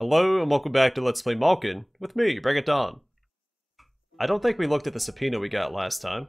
Hello and welcome back to Let's Play Malkin with me, Bring It Don. I don't think we looked at the subpoena we got last time.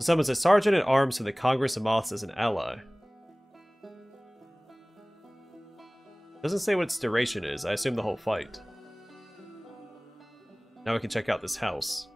Summons a sergeant at arms from the Congress of Moths as an ally. Doesn't say what its duration is, I assume the whole fight. Now we can check out this house.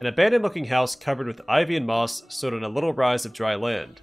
An abandoned looking house covered with ivy and moss stood on a little rise of dry land.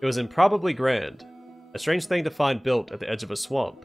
It was improbably grand, a strange thing to find built at the edge of a swamp.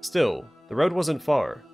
Still, the road wasn't far.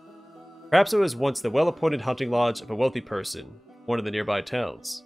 Perhaps it was once the well-appointed hunting lodge of a wealthy person, one of the nearby towns.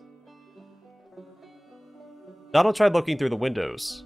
Donald tried looking through the windows.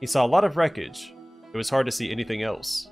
He saw a lot of wreckage. It was hard to see anything else.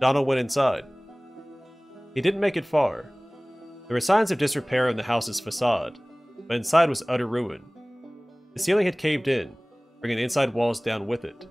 Donald went inside. He didn't make it far. There were signs of disrepair on the house's facade, but inside was utter ruin. The ceiling had caved in, bringing the inside walls down with it.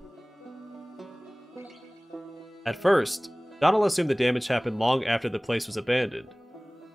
At first, Donald assumed the damage happened long after the place was abandoned.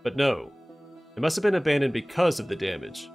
But no, it must have been abandoned because of the damage.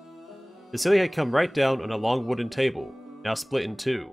The ceiling had come right down on a long wooden table, now split in two,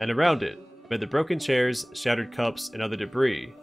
and around it, amid the broken chairs, shattered cups, and other debris,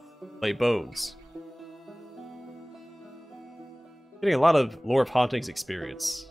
lay bones. Getting a lot of Lore of Hauntings experience.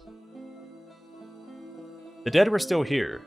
The dead were still here,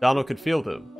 Donald could feel them.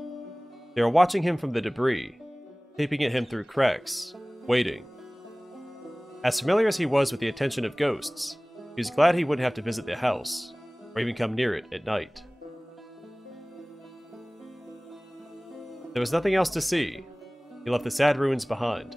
They were watching him from the debris, peeping at him through cracks, waiting. As familiar as he was with the attention of ghosts, he was glad he wouldn't have to visit the house, or even come near it at night. There was nothing else to see. He left the sad ruins behind.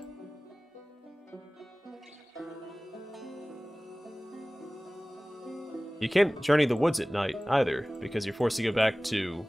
You can't journey the woods at night, either, because you're forced to go back to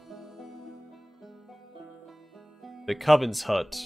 the Coven's hut,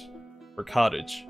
or cottage.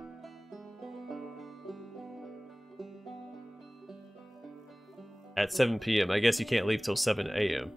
At 7 p.m. I guess you can't leave till 7 a.m.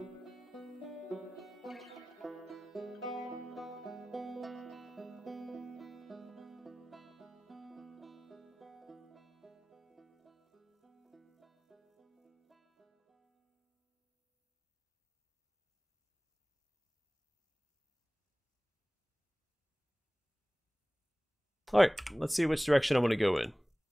Alright, let's see which direction I want to go in.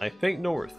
I think north.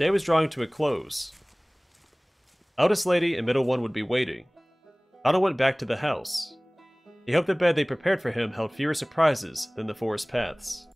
Day was drawing to a close. Eldest lady and middle one would be waiting. Donald went back to the house. He hoped the bed they prepared for him held fewer surprises than the forest paths.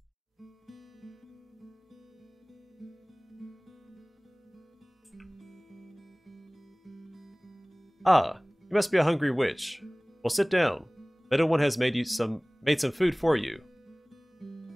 Ah, you must be a hungry witch. Well, sit down. Middle one has made you some made some food for you.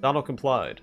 Donald complied.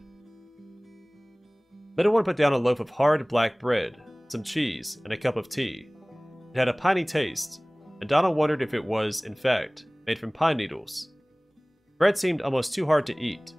Middle one put down a loaf of hard black bread, some cheese, and a cup of tea. It had a piney taste, and Donald wondered if it was, in fact, made from pine needles. Bread seemed almost too hard to eat,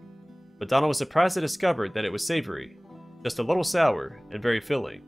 but Donald was surprised to discover that it was savory, just a little sour, and very filling.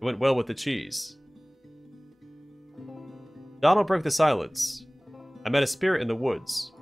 It went well with the cheese. Donald broke the silence. I met a spirit in the woods.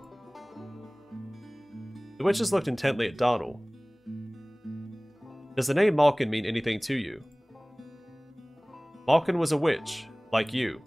The witches looked intently at Donald, does the name Malkin mean anything to you? Malkin was a witch, like you.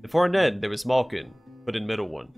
Before Nen, there was Malkin, but in middle one.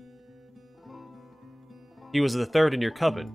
He was the third in your coven.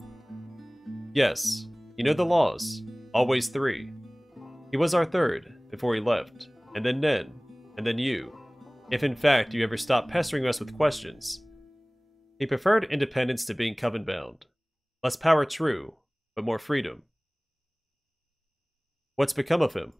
Yes, you know the laws. Always three. He was our third, before he left, and then Nen, and then you, if in fact you ever stopped pestering us with questions. He preferred independence to being coven bound. Less power true, but more freedom. What's become of him?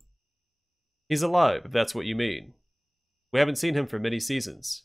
He's alive, if that's what you mean. We haven't seen him for many seasons.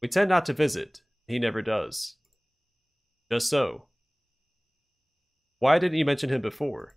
We tend not to visit. He never does. Just so. Why didn't you mention him before?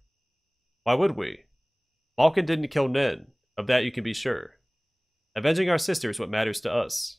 Why would we? Malkin didn't kill Nen, of that you can be sure. Avenging our sister is what matters to us.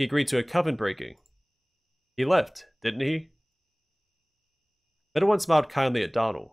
He agreed to a covenant breaking. He left, didn't he? One smiled kindly at Donald.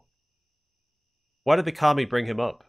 Why did the kami bring him up?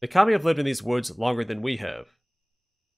The kami have lived in these woods longer than we have.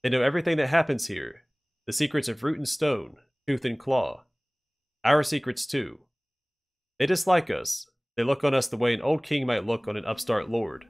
They know everything that happens here, the secrets of root and stone, tooth and claw. Our secrets too. They dislike us. They look on us the way an old king might look on an upstart lord.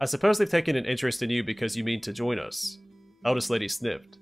I suppose they've taken an interest in you because you mean to join us. Eldest lady sniffed.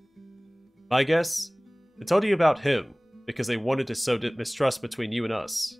My guess? They told you about him because they wanted to sow mistrust between you and us.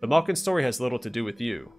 The Malkin story has little to do with you.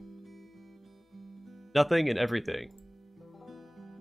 Nothing and everything.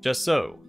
Just so.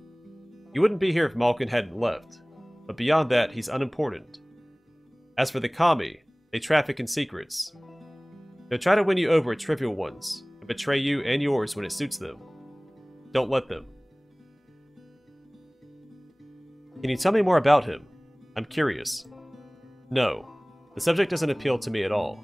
You wouldn't be here if Malkin hadn't left, but beyond that, he's unimportant. As for the Kami, they traffic in secrets. They'll try to win you over at trivial ones, and betray you and yours when it suits them. Don't let them. Can you tell me more about him? I'm curious. No, the subject doesn't appeal to me at all.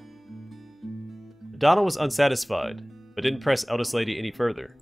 Donald was unsatisfied, but didn't press Eldest Lady any further.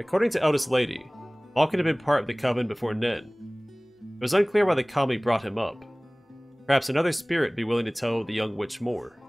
According to Eldest Lady, Malkin had been part of the Coven before Nen. It was unclear why the Kami brought him up. Perhaps another spirit be willing to tell the young witch more.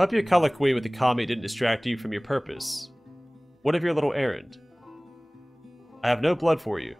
Hope your colloquy with the Kami didn't distract you from your purpose. What of your little errand? I have no blood for you.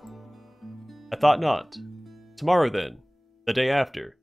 I thought not. Tomorrow then. The day after.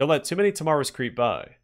Don't let too many tomorrows creep by.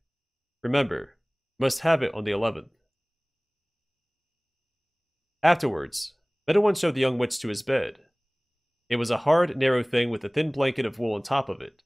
Remember, must have it on the 11th. Afterwards, One showed the young witch to his bed. It was a hard, narrow thing with a thin blanket of wool on top of it,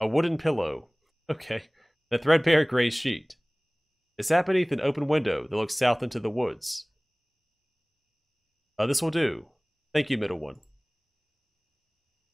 a wooden pillow, okay, and a threadbare gray sheet. It sat beneath an open window that looked south into the woods. Uh, this will do. Thank you, middle one.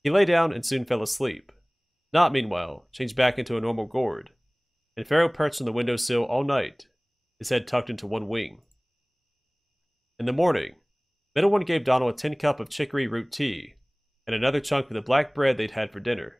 He lay down and soon fell asleep. Not, meanwhile, changed back into a normal gourd, and Pharaoh perched on the windowsill all night, his head tucked into one wing. In the morning, Middle One gave Donald a tin cup of chicory root tea, and another chunk of the black bread they'd had for dinner.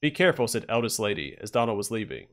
Be careful, said Eldest Lady, as Donald was leaving.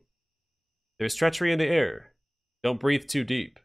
There's treachery in the air. Don't breathe too deep.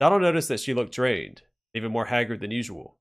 Donald noticed that she looked drained, even more haggard than usual.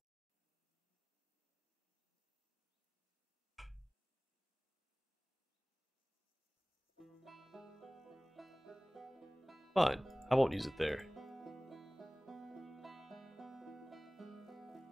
Fine, I won't use it there.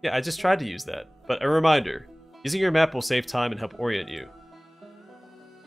Yeah, I just tried to use that, but a reminder, using your map will save time and help orient you.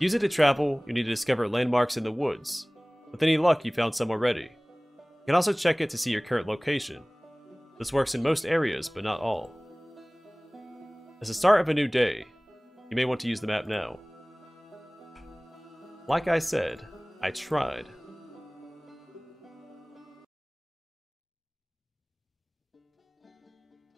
Use it to travel, you need to discover landmarks in the woods. With any luck, you found some already. You can also check it to see your current location. This works in most areas, but not all. As the start of a new day, you may want to use the map now. Like I said, I tried.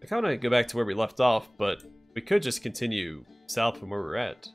I kind of go back to where we left off, but we could just continue south from where we're at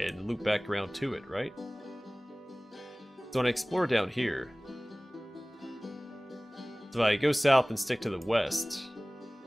and loop back around to it, right? So when I explore down here, so if I go south and stick to the west,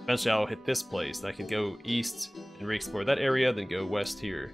eventually I'll hit this place, and I can go east and re-explore that area, then go west here.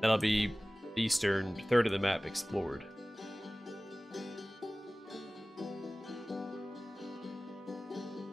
That'll be the eastern third of the map explored.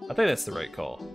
I think that's the right call.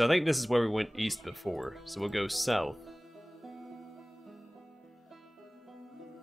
So I think this is where we went east before, so we'll go south.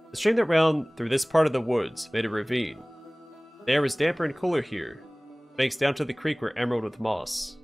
The stream that ran through this part of the woods made a ravine. The air was damper and cooler here, banks down to the creek were emerald with moss.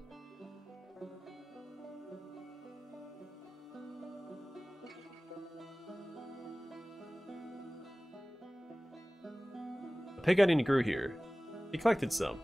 A pig onion grew here. He collected some.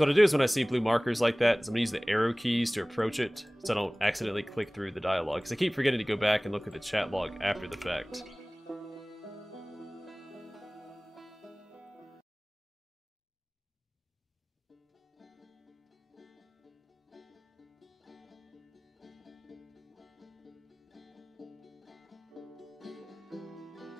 So what I do is when I see blue markers like that, I'm to use the arrow keys to approach it, so I don't accidentally click through the dialogue. Because I keep forgetting to go back and look at the chat log after the fact.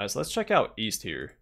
Alright, so let's check out east here.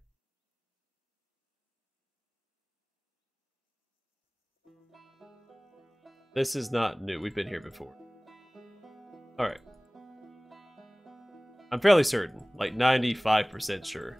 This is not new. We've been here before. Alright. I'm fairly certain. Like 95% sure.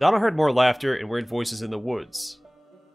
Donald heard more laughter and weird voices in the woods.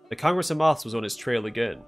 The Congress of Moths was on his trail again.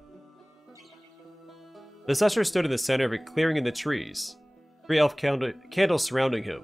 The Usher stood in the center of a clearing in the trees, three elf candles surrounding him.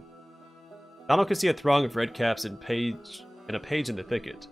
Donald could see a throng of redcaps and page and a page in the thicket.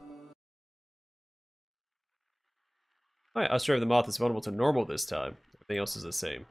Alright, Usher of the Moth is vulnerable to normal this time. Everything else is the same.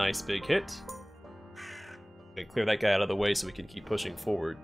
Nice big hit. Okay, clear that guy out of the way so we can keep pushing forward.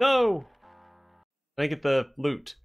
No! I didn't get the loot.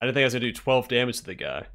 I didn't think I was to do 12 damage to the guy.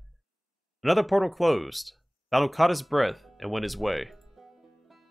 Another portal closed. Donald caught his breath and went his way.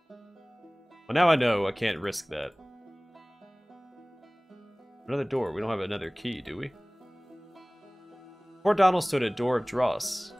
Well, now I know I can't risk that. Another door. We don't have another key, do we? Poor Donald stood at door of Dross.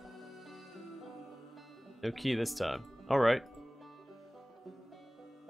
No key this time. Alright.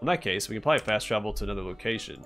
In that case, we can probably fast travel to another location.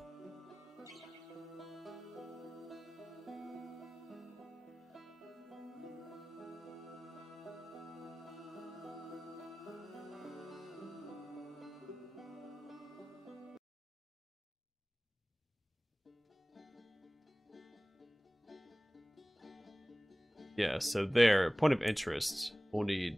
Yeah, so there, point of interest, we'll need...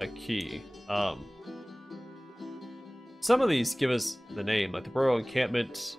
A key. Um, some of these give us the name, like the Burrow Encampment,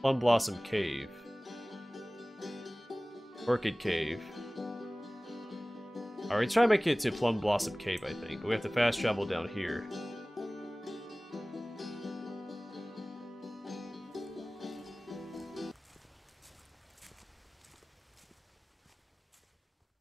Plum Blossom Cave, Orchid Cave. Alright, try to make it to Plum Blossom Cave, I think. But we have to fast travel down here.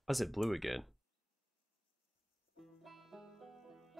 Why is it blue again?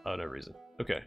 Oh, no reason. Okay.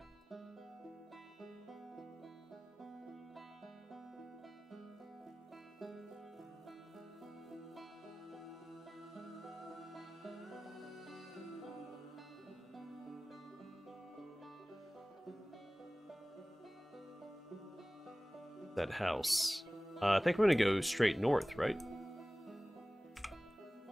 That house. Uh, I think we're gonna go straight north, right?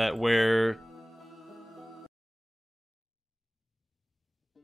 that where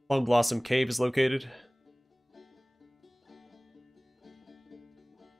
Plum Blossom Cave is located?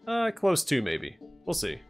Uh, close to, maybe. We'll see.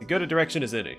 As good a direction as any.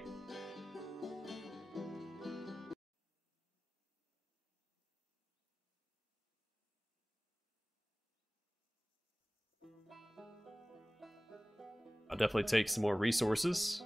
Definitely take some more resources.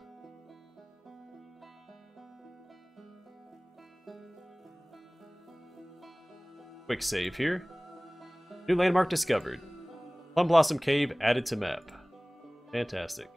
Quick save here. New landmark discovered. Plum Blossom Cave added to map. Fantastic.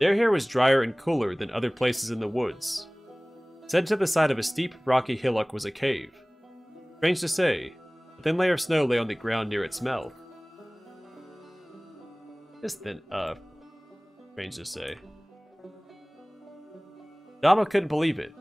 Their hair was drier and cooler than other places in the woods. Set to the side of a steep, rocky hillock was a cave. Strange to say, a thin layer of snow lay on the ground near its mouth. This thin, uh, strange to say. Dama couldn't believe it.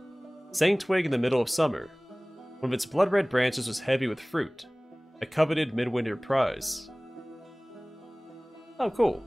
Sang twig in the middle of summer. One of its blood-red branches was heavy with fruit, a coveted midwinter prize. Oh, cool.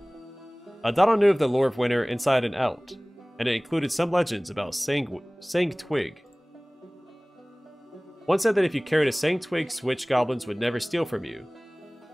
Adana knew of the lore of winter inside and out, and it included some legends about Sang, Sang Twig. One said that if you carried a Sang Twig switch, goblins would never steal from you.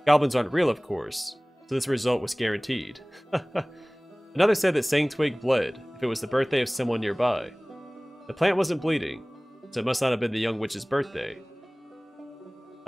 Goblins aren't real, of course, so this result was guaranteed. Another said that Sang Twig bled if it was the birthday of someone nearby. The plant wasn't bleeding, so it must not have been the young witch's birthday.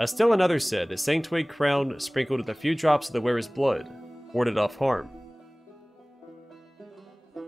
Uh, still another said that Sang Twig crown sprinkled with a few drops of the wearer's blood warded off harm.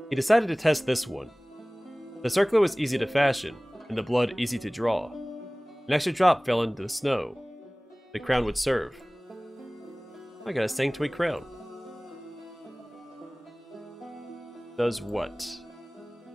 He decided to test this one. The circlet was easy to fashion, and the blood easy to draw. An extra drop fell into the snow. The crown would serve. I got a Twig crown. Does what?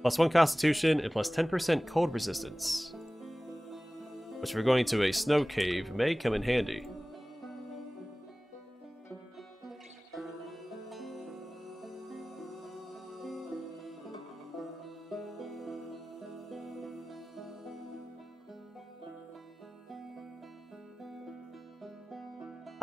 Plus 1 constitution and plus 10% cold resistance. Which if we're going to a snow cave may come in handy.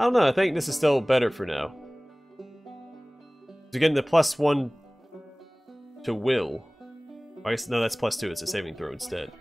Don't know, I think this is still better for now. You're getting the plus one to will. I guess, no, that's plus two, it's a saving throw instead.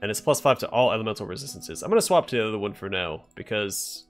And it's plus five to all elemental resistances. I'm going to swap to the other one for now, because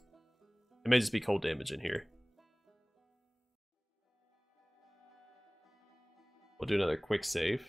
it may just be cold damage in here. We'll do another quick save.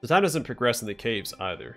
The time doesn't progress in the caves either.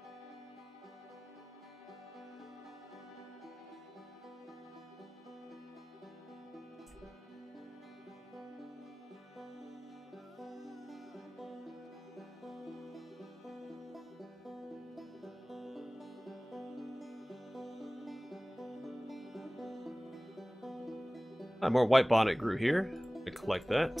Ah, more white bonnet grew here. I collect that.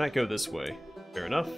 I go this way? Fair enough.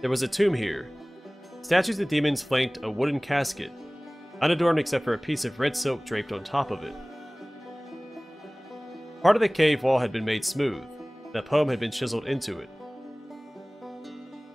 There was a tomb here. Statues of demons flanked a wooden casket, unadorned except for a piece of red silk draped on top of it. Part of the cave wall had been made smooth, and a poem had been chiseled into it.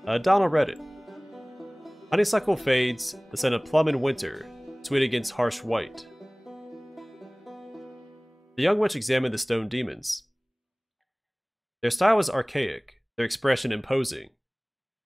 Uh, Donald read it. Honeysuckle fades, the scent of plum in winter, sweet against harsh white. The young witch examined the stone demons. Their style was archaic, their expression imposing.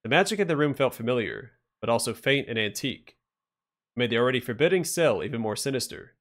The magic in the room felt familiar, but also faint and antique. Made the already forbidding cell even more sinister.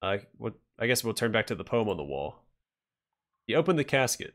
I, I guess we'll turn back to the poem on the wall. He opened the casket.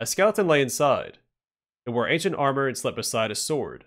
A skeleton lay inside. It wore ancient armor and slept beside a sword.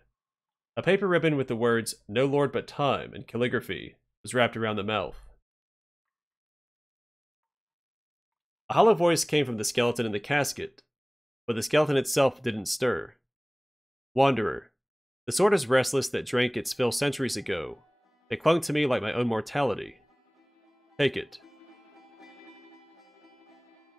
A paper ribbon with the words, No Lord but Time, in calligraphy, was wrapped around the mouth. A hollow voice came from the skeleton in the casket, but the skeleton itself didn't stir. Wanderer, the sword is restless that drank its fill centuries ago. It clung to me like my own mortality. Take it.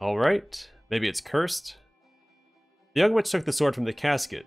Alright, maybe it's cursed. The young witch took the sword from the casket.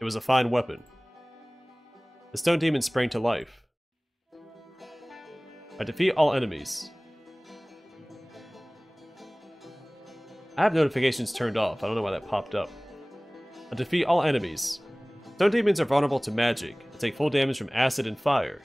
It was a fine weapon. The stone demon sprang to life. I defeat all enemies. I have notifications turned off. I don't know why that popped up. I defeat all enemies. Stone demons are vulnerable to magic and take full damage from acid and fire.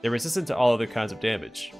They're resistant to all other kinds of damage.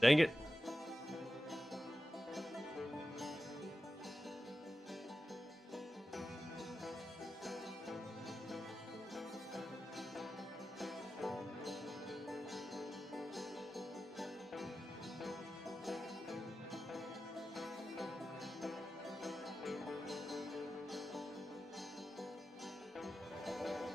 Dang it.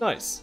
Nice.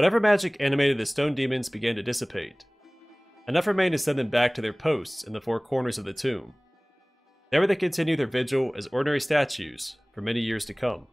Whatever magic animated the stone demons began to dissipate. Enough remained to send them back to their posts in the four corners of the tomb. There they continue their vigil as ordinary statues for many years to come.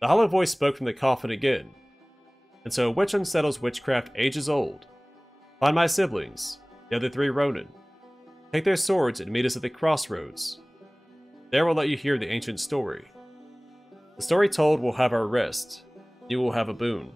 The hollow voice spoke from the coffin again. And so a witch unsettles witchcraft ages old. Find my siblings, the other three Ronin. Take their swords and meet us at the crossroads. There we'll let you hear the ancient story. The story told will have our rest, you will have a boon.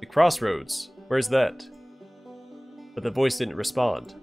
The crossroads, where's that? But the voice didn't respond.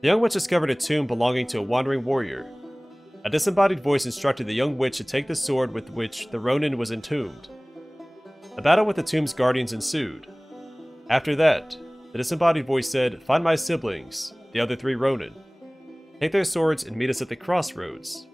The young witch discovered a tomb belonging to a wandering warrior. A disembodied voice instructed the young witch to take the sword with which the Ronin was entombed. A battle with the tomb's guardians ensued. After that, the disembodied voice said, Find my siblings, the other three Ronin. Take their swords and meet us at the crossroads.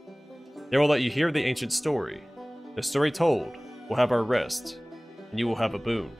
They will let you hear the ancient story. The story told will have our rest, and you will have a boon.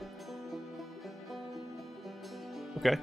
Okay.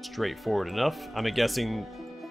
Straightforward enough. I'm guessing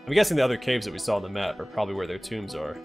I'm guessing the other caves that we saw on the map are probably where their tombs are.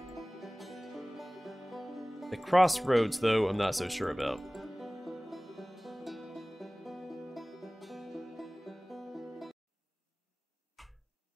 The crossroads, though, I'm not so sure about.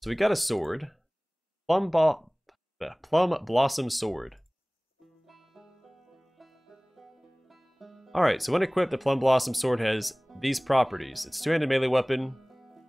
So we got a sword. Plum, the Plum Blossom Sword. Alright, so when equipped, the Plum Blossom Sword has these properties. It's two-handed melee weapon,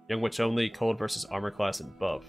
Young Witch only, cold versus armor class, and buff.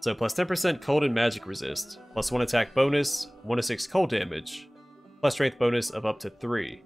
So plus 10% cold and magic resist, plus 1 attack bonus, 1 to 6 cold damage, plus strength bonus of up to 3.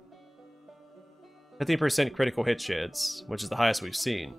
15% critical hit chance, which is the highest we've seen.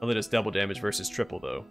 Only does double damage versus triple though.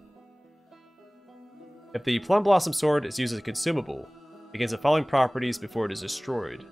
If the Plum Blossom Sword is used as a consumable, it gains the following properties before it is destroyed.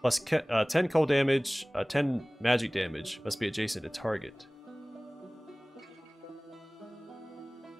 Plus, uh, 10 cold damage, uh, 10 magic damage must be adjacent to target.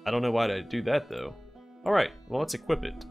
I don't know why to do that though. Alright, well let's equip it.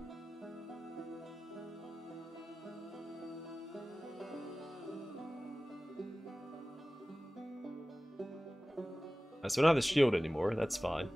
Uh, I so don't have the shield anymore, that's fine.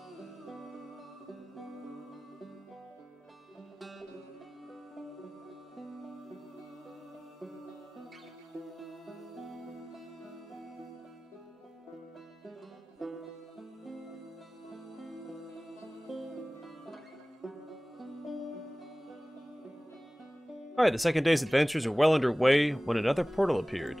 Alright, the second day's adventures are well underway when another portal appeared.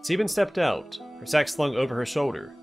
Sieben stepped out, her sack slung over her shoulder.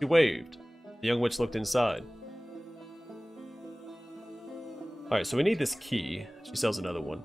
She waved. The young witch looked inside. Alright, so we need this key. She sells another one.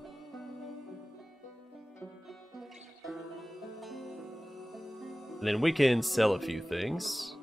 And then we can sell a few things.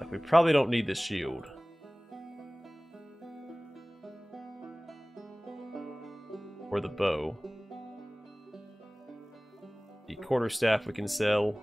Like, we probably don't need the shield. The bow. The quarterstaff we can sell.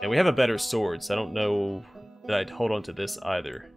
And we have a better sword, so I don't know that I'd hold on to this either.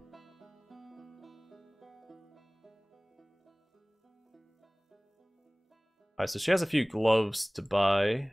Alright, so she has a few gloves to buy.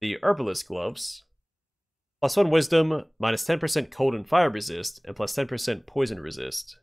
The herbalist gloves. Plus 1 wisdom, minus 10% cold and fire resist, and plus 10% poison resist.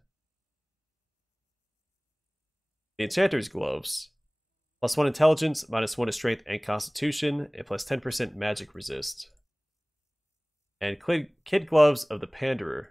The enchanter's gloves. Plus 1 intelligence, minus 1 to strength and constitution, and plus 10% magic resist. And kid gloves of the panderer.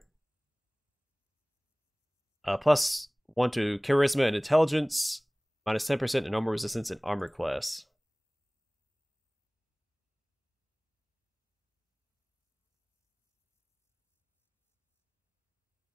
Uh, plus 1 to charisma and intelligence, minus 10% in armor resistance and armor class.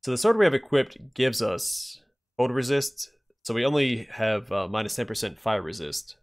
So the sword we have equipped gives us cold resist, so we only have uh, minus 10% fire resist.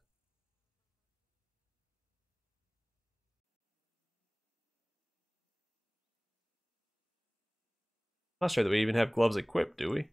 Not sure that we even have gloves equipped, do we?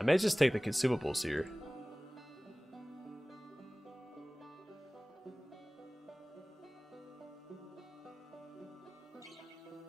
I may just take the consumables here.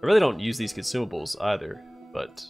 I really don't use these consumables either, but...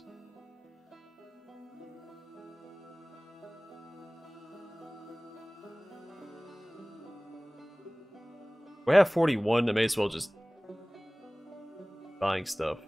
We have 41, I may as well just... Buying stuff.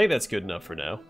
Think that's good enough for now.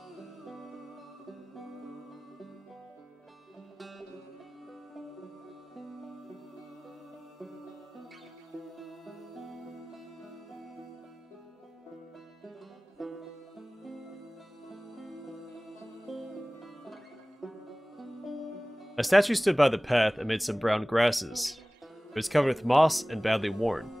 A statue stood by the path amid some brown grasses. It was covered with moss and badly worn.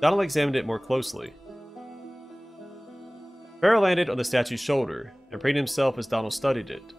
Donald examined it more closely. Pharah landed on the statue's shoulder and preened himself as Donald studied it.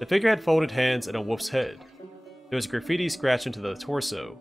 The figure had folded hands and a wolf's head. There was graffiti scratched into the torso.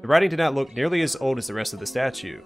The writing did not look nearly as old as the rest of the statue.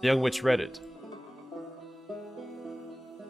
The young witch read it.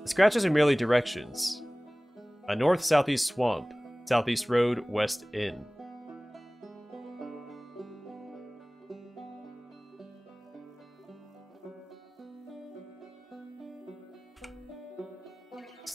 The scratches are merely directions. A north-southeast swamp, southeast road, west inn.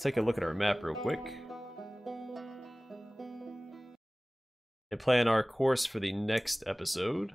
Take a look at our map real quick. And plan our course for the next episode.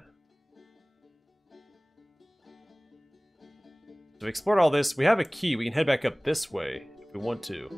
So we explored all this. We have a key. We can head back up this way if we want to.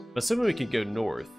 I'm assuming we could go north.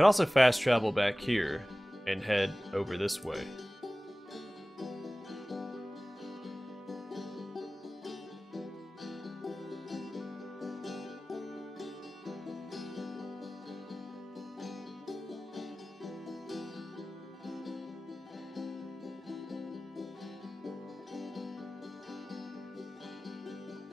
Could also fast travel back here and head over this way.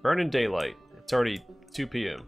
Burning daylight. It's already 2 p.m.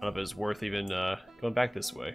None of it is worth even uh, going back this way.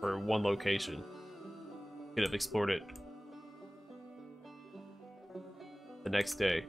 For one location. Could have explored it the next day.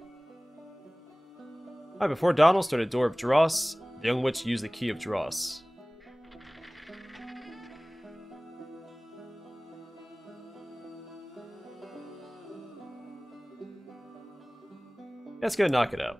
Alright, before Donald started Door of Dross, the young witch used the key of Dross. Let's go knock it out.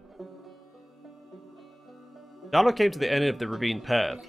Donald came to the end of the ravine path.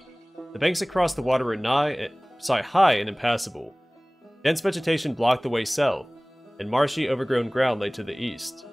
The banks across the water were nigh, eh, sorry, high and impassable. Dense vegetation blocked the way south, and marshy, overgrown ground lay to the east.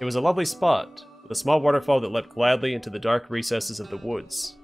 It was a lovely spot, with a small waterfall that leapt gladly into the dark recesses of the woods.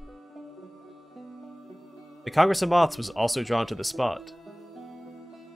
The Congress of Moths was also drawn to the spot.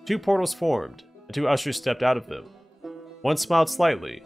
Two portals formed, and two ushers stepped out of them. One smiled slightly,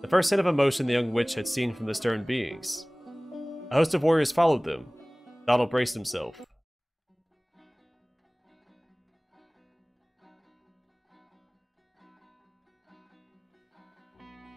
the first hint of emotion the young witch had seen from the stern beings. A host of warriors followed them. Donald braced himself.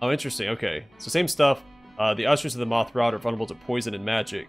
Oh, interesting. Okay. So same stuff. Uh, the Ushers of the Moth Rod are vulnerable to poison and magic.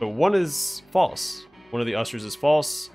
But one is false. One of the Ushers is false.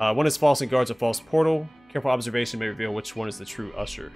Uh, one is false and guards a false portal. Careful observation may reveal which one is the true Usher.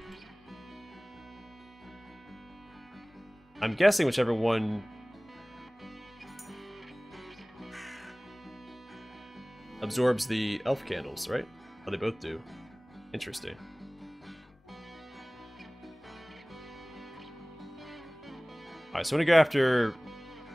I'm guessing whichever one... absorbs the elf candles, right? Oh, they both do. Interesting. Alright, so I'm gonna go after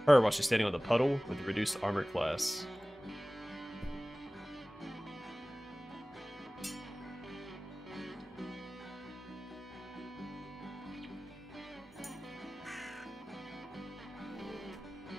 her while she's standing on the puddle with the reduced armor class.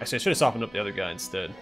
Actually, I should have softened up the other guy instead.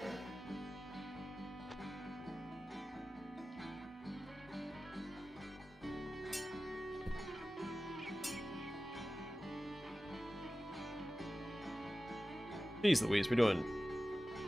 Jeez Louise, we're doing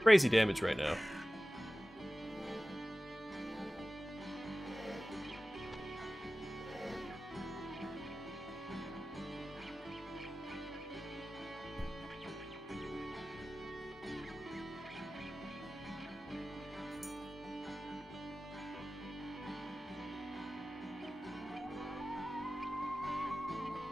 crazy damage right now.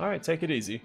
Alright, take it easy.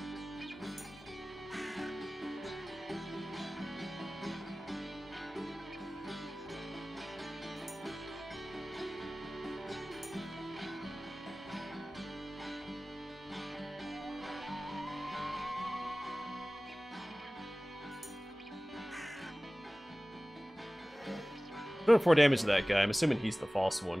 Doing 4 damage to that guy. I'm assuming he's the false one.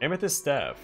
Amethyst Staff.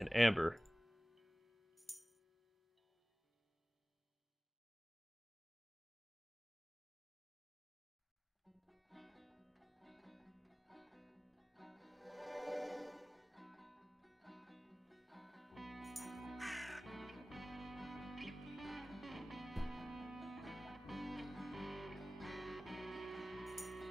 And Amber.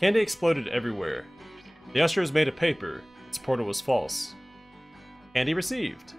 Candy exploded everywhere. The usher was made of paper. Its portal was false. Candy received.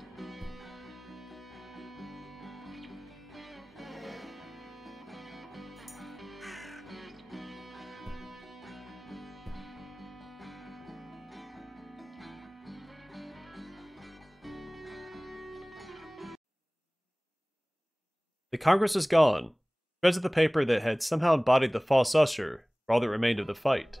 The Congress was gone. Shreds of the paper that had somehow embodied the false usher all that remained of the fight.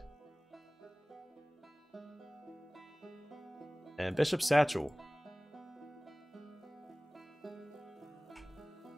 And Bishop Satchel.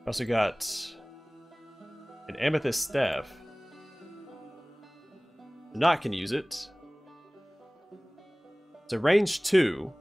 Also got an amethyst staff. Nen can use it. It's a range 2.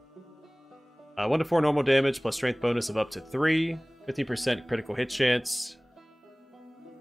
Uh, 1 to 4 normal damage plus strength bonus of up to 3. 50% critical hit chance.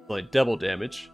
Like double damage.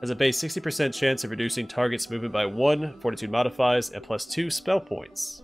Has a base 60% chance of reducing target's movement by 1, fortitude modifies, and plus 2 spell points.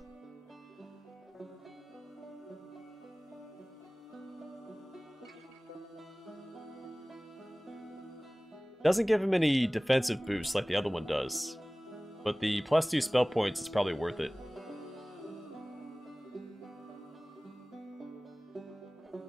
Doesn't give him any defensive boost like the other one does. But the plus 2 spell points is probably worth it.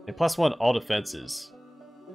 And plus 1 all defenses.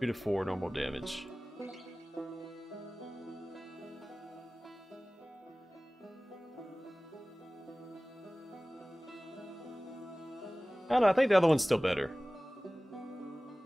2 to 4 normal damage. I don't know, I think the other one's still better.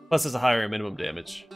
Plus it's a higher minimum damage.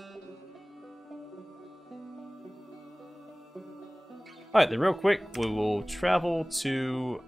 Alright, then real quick, we will travel to...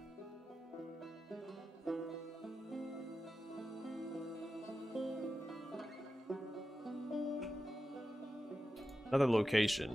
Another location.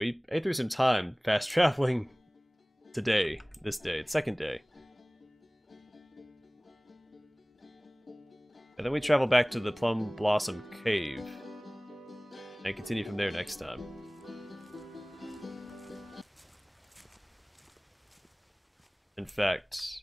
We ate through some time fast traveling today, this day, it's second day. And then we travel back to the Plum Blossom Cave. And continue from there next time. In fact...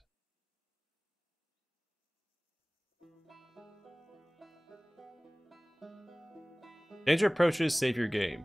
Danger approaches, save your game.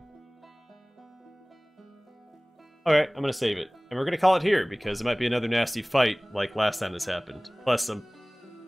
Alright, I'm gonna save it. And we're gonna call it here, because it might be another nasty fight like last time this happened. Plus, I'm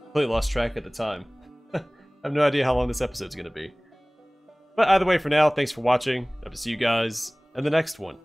completely lost track at the time. I have no idea how long this episode's gonna be. But either way, for now, thanks for watching. Hope to see you guys in the next one.